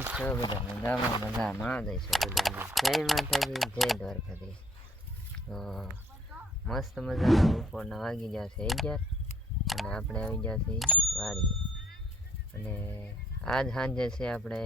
કેમ બધા મજામાં મજા માં દઈશું બધાને જય માતાજી જય દ્વારકાધીશ તો મસ્ત મજાના ઉપરના વાગી ગયા છે અગિયાર અને આપણે આવી ગયા છીએ વાડીએ અને આજ સાંજે છે આપણે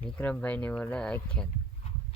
વિક્રમભાઈની ઓલે આખ્યાન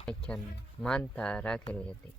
આખ્યાન માનતા રાખેલી હતી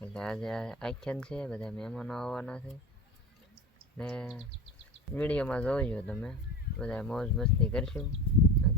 એટલે આજે આખ્યાન છે બધા મહેમાનો આવવાના છે ને વિડીયોમાં જોજો તમે બધા મોજ મસ્તી કરશું.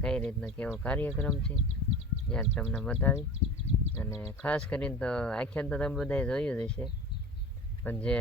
કઈ રીતનો કેવો કાર્યક્રમ છે યાદ તમને બતાવી અને ખાસ કરીને તો આખ્યાન તો તમે બધાએ જોયું જ હશે. પણ જે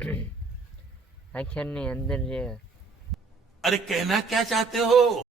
આખ્યાનની અંદર જે અરે કહેના ક્યાં ચાહતે હો?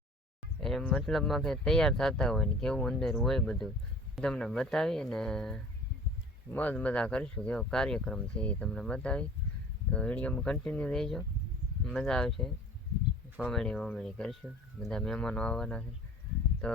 એ મતલબમાં કે તૈયાર થતા હોય ને કેવું અંદર હોય બધું. તમને બતાવી અને મોજ મજા કરીશું કેવો કાર્યક્રમ છે એ તમને બતાવી. તો વિડીયોમાં કન્ટિન્યુ રહેજો. મજા આવશે. કોમેડી વોમેડી કરીશું. બધા મહેમાનો આવવાના છે. તો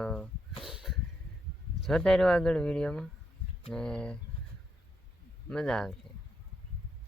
જોતા રહ્યો આગળ વિડીયોમાં ને મજા આવશે.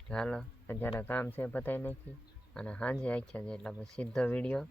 ચાલો અત્યારે કામ છે પતાવી નાખ્યું અને સાંજે આખ્યા છે, એટલે સીધો વીડિયો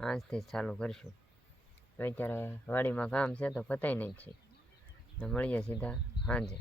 આજથી ચાલુ કરીશું. અત્યારે વાડીમાં કામ છે, તો પતાવી નાખીએ. ને મળીએ સીધા સાંજે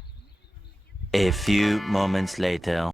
A few moments later.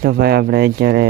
તો ભાઈ આપણે અત્યારે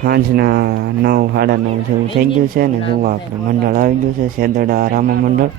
સાંજના નવ, સાડા નવ જેવું થઈ ગયું છે ને જોવા આપણે મંડળ આવી ગયું છે સેદડા રામા મંડળ.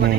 ને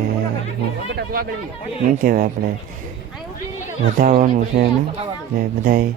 શું કહેવાય આપણે વધારવાનું છે એને ને બધાય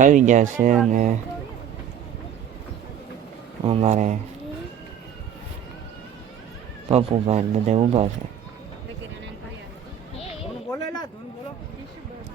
આવી ગયા છે ને અમારે પપ્પુભાઈ ને બધા ઊભા છે.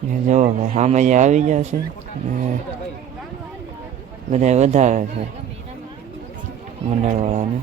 જુઓ ભાઈ સામે આવી ગયા છે બધા વધારે છે મંડળવાળાને.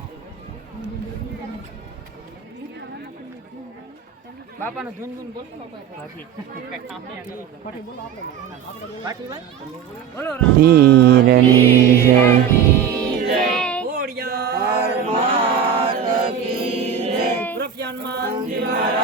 પીરની જય. બાર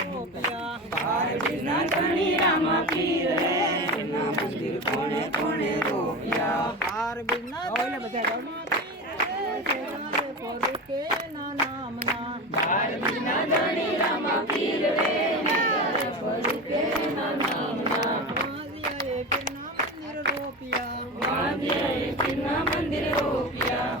મંદિર રોપ્યા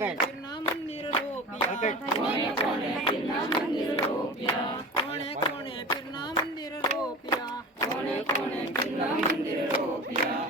કોણે કોણે પીરના મંદિર રોપ્યા? કોણે કોણે પીરના મંદિર રોપ્યા?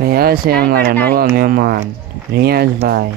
આ છે અમારા નવા મહેમાન, રિયાઝભાઈ.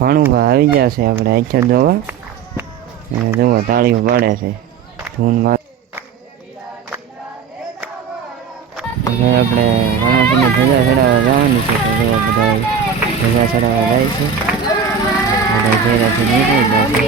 ભાણુભાઈ આવી જશે આપણે આખ્યા જોવા. જોવા, તાળીઓ પાડે છે. ધૂન ધજા ચડાવવા જવાની છે તો જોવા બધા ધજા ચડાવવા જાય છે. બધા ઘેરાથી નીકળી જાય છે.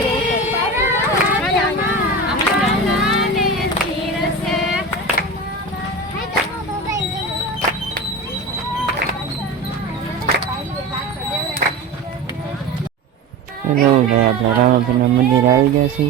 મંદિર આવી જશે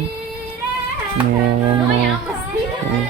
ને હમણાં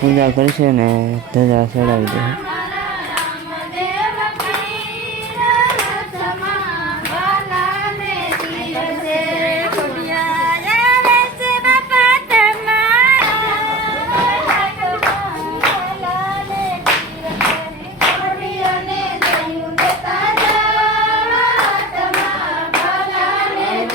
પૂજા કરશે ને ધજા ચડાવી દેશે.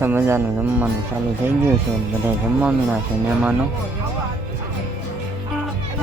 મસ્ત મજાનું જમવાનું ચાલુ થઈ ગયું છે, બધા જમવાનું છે મહેમાનો.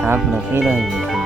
આપણે પીરાઈ ગયું છે.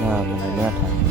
બધા બેઠા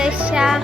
arkadaşlar.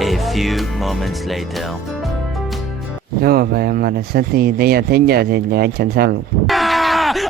A few moments later. જો ભાઈ અમારે સતી દયા થઈ ગયા છે એટલે અચ્છા ચાલુ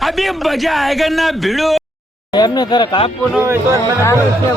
અભી મજા આયગા ના ભીડો એમને જરાક આપવું ન હોય તો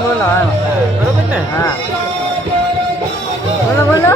બોલો. બોલો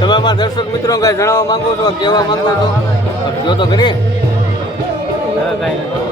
તમે અમારા દર્શક મિત્રો કઈ જણાવવા માંગો છો કેવા માંગો છો? જો તો કરી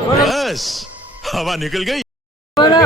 બસ હવા નીકળ ગઈ. બોલો.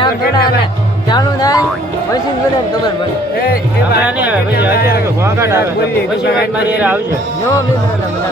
એમ કેડા ચાલુ થાય પછી બધા ખબર પડે. એ બાને ભાઈ અત્યારે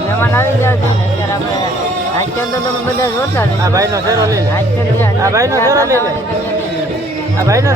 મહેમાન આવી જાય આજકાલ જોતા આ ભાઈનો શેરો લઈ લે. આ ભાઈનો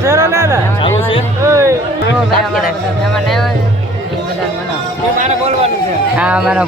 છે? હા મારો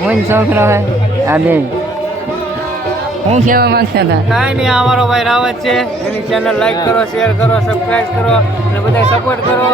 નહીં અમારો ભાઈ રાવત છે. એની ચેનલ લાઈક કરો શેર કરો સબસ્ક્રાઇબ કરો અને બધા સપોર્ટ કરો.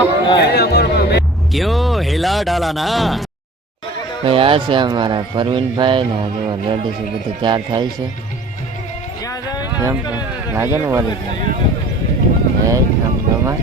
ક્યો હેલા ડાલાના ભાઈ, આ છે અમારા પરવીનભાઈ ને હજુ જો લેડીઝ બધું ચાર થાય છે. કેમ લાગે ને વાલી છે એ સમજોમાં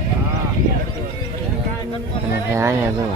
અને ભાઈ, અહીંયા જુઓ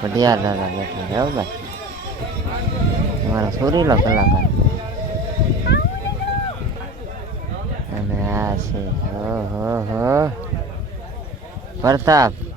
પટિયાર દાદા બેઠા છે ભાઈ. અમારા સુરીલો કલાકાર. અને આ છે હો હો હો. પ્રતાપ.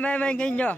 ભાઈ ભાઈ ભાઈ કઈ જો.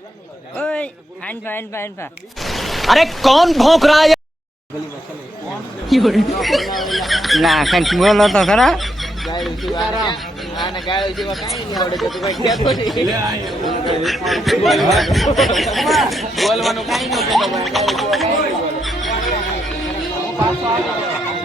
ઓય આન પા આન અરે કોણ ભોંક રહા ના કંઈક બોલો તો ખરા.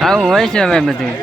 આવું હોય છે હવે બધું.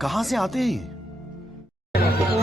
कहां से आते हैं ये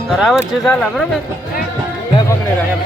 તો રાવત છે ચાલ બરોબર બે પકડી રાખ એમ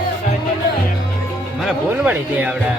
એને ભૂલવાડી દે આવડે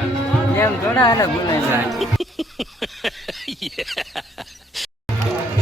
એમ થોડા એને ભૂલાઈ જાય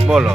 બોલો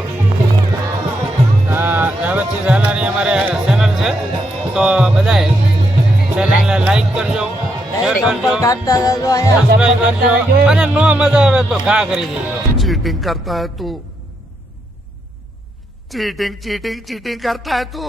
રાવતજી ઝાલાની અમારે ચેનલ છે તો બધાએ ચેનલને લાઈક કરજો શેર કરજો સબસ્ક્રાઇબ કરજો અને નો મજા આવે તો ઘા કરી દેજો चीटिंग करता है तू चीटिंग चीटिंग चीटिंग करता है तू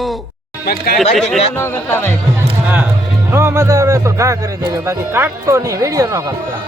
ન કરતા ભાઈ હા નો મજા આવે તો ઘા કરી દેજો બાકી કાટતો નહીં વિડીયો નો કાપતા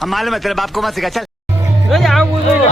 हम मालूम है तेरे बाप को मत सिखा चल ભાઈ આવું જોઈએ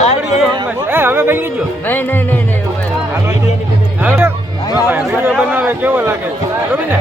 એ હવે બની ગયો નહીં નહીં નહીં નહીં ઉભા રહો. હવે વિડીયો બનાવે કેવો લાગે છે બરોબર ને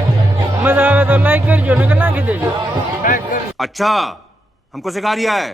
મજા આવે તો લાઈક કરજો નકર નાખી દેજો अच्छा हमको सिखा रिया है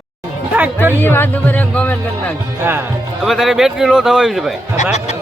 એ વાત ઉપર એક કોમેન્ટ કરી હા. હવે તારે બેટરી લો થવાયું છે ભાઈ.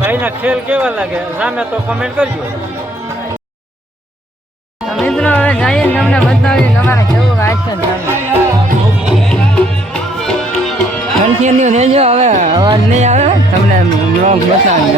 ભાઈ ના ખેલ કેવા લાગે? સામે તો કોમેન્ટ કરજો. મિત્રો હવે જઈએ ને તમને બતાવીએ તમારે અમારે કેવું વાત છે કન્ટિન્યુ રહેજો હવે અવાજ નહીં આવે. તમને બ્લોગ બતાવી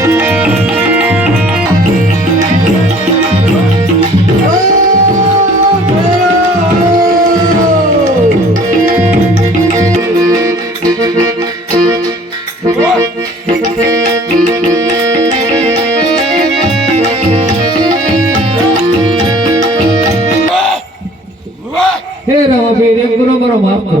ગુનો મારો માફ કરો.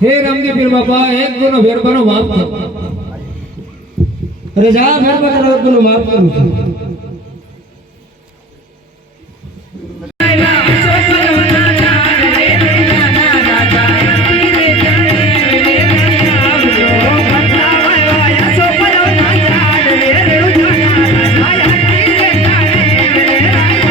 હે રામજી પીર બાપા, એક ગુનો ફેરવાનો માફ કરો. અરે જા ફેરવા કરો એક ગુનો માફ કરું છું.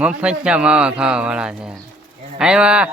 મફતિયા માવા ખાવા વાળા છે. આવ્યા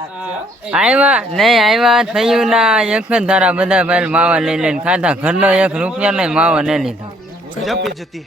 આવ્યા નહીં આવ્યા થયું ના એક જ ધારા બધા માવા લઈ લઈને ખાધા. ઘરનો એક રૂપિયા નહીં માવા લઈ લીધો. જતી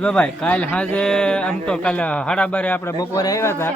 જો ભાઈ, કાલ હાજે આમ તો કાલે હડાબારે આપણે બપોરે આવ્યા હતા.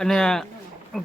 અને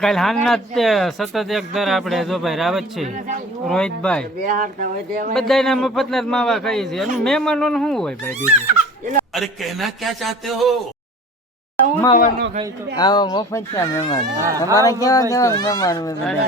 કાલ હાલના જ સતત એક દર આપણે જો ભાઈ રાવત છે, રોહિતભાઈ બધાના મફતના જ માવા ખાઈ છે અને મહેમાનો શું હોય ભાઈ બીજું? અરે કહેના ક્યાં ચાહતે હો? આવો મફતના મહેમાન. તમારે કેવા કેવા મહેમાન હોય બધા?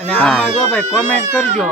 અને આમાં જો ભાઈ કોમેન્ટ કરજો.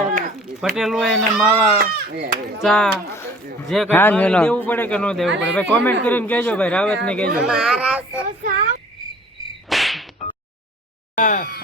પટેલ હોય એને માવા ચા જે કઈ દેવું પડે કે ન દેવું પડે. ભાઈ કોમેન્ટ કરીને કહેજો ભાઈ રાવત ને કહેજો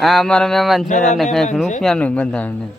આ અમારા મહેમાન છે એને કંઈક રૂપિયાનું નહીં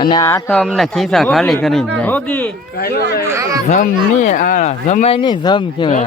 અને આ તો અમને ખિસ્સા ખાલી કરી જાય. જમની આ જમાયની જમ કેવાય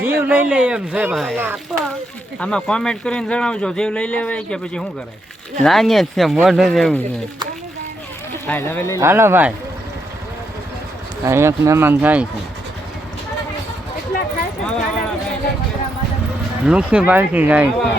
જીવ લઈ લે એમ છે ભાઈ. આમાં કોમેન્ટ કરીને જણાવજો જીવ લઈ લેવાય કે પછી શું કરાય? જાણીએ છે મોઢું જેવું છે. હાલો ભાઈ. એક મહેમાન જાય છે. લુખી બાલકી જાય છે.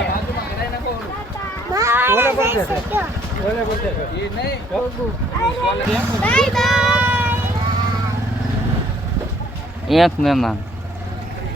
એક મહેમાન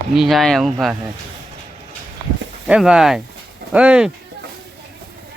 બીજા અહીંયા ઊભા છે. એ ભાઈ ઓય.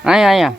અહીંયા અહીંયા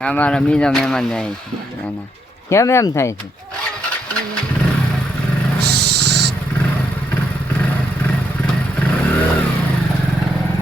અમારા બીજા મહેમાન જાય છે. એના. કેમ એમ થાય છે?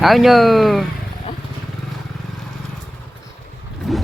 આવજો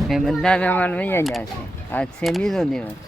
મેં બધા મહેમાન વૈયા ગયા છે. આજ છે બીજો દિવસ.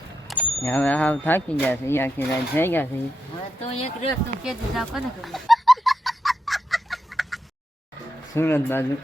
ને હવે હાવ થાકી ગયા છે. આખી રાત થઈ ગયા છે સુરત બાજુ.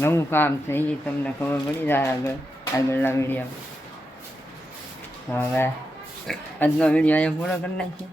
નવું કામ છે એ તમને ખબર પડી જાય આગળ. આગળના વીડિયો હવે આજનો વીડિયો અહીંયા પૂરો કરી નાખીએ.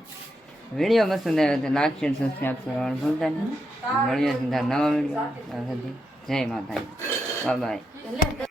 વીડિયો પસંદ આવ્યો તો લાઈક શેર સબસ્ક્રાઈબ કરવાનું ભૂલતા નહીં મળીએ સીધા નવા વીડિયો જય માતાજી. બાય.